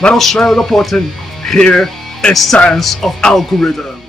waarom schrijven we rapporten? Here is Signs Of Algorithm.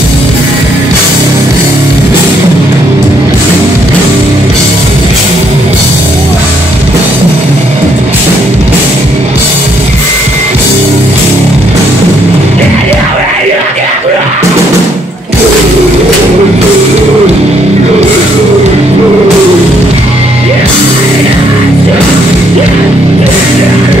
Yeah.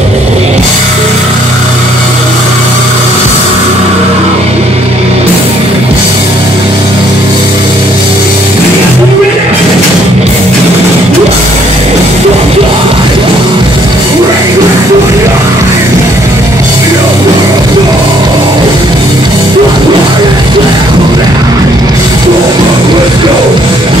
You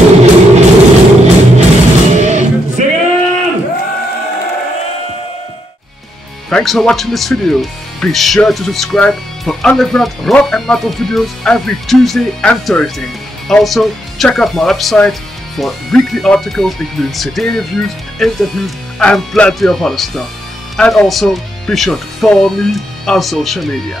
Thanks for watching this video. Be sure to subscribe for underground rock and metal videos every Tuesday and Thursday. Also, check out my website for weekly articles including CD reviews, interviews, and plenty of other stuff. And also, be sure to follow me on social media.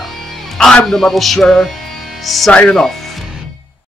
I'm the Metal Shredder, signing off.